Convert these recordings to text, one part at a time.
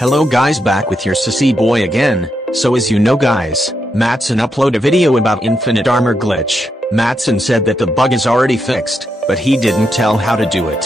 Hello guys back with your sissy boy again, so as you know guys, Matson upload a video about infinite armor glitch, Matson said that the bug is already fixed, but he didn't tell how to do it.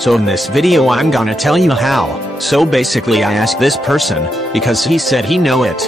So in this video I'm gonna tell you how, so basically I asked this person, because he said he know it.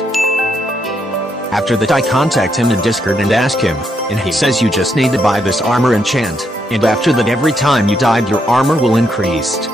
After that I contact him in Discord and ask him, and he says you just need to buy this armor enchant, and after that every time you died your armor will increased.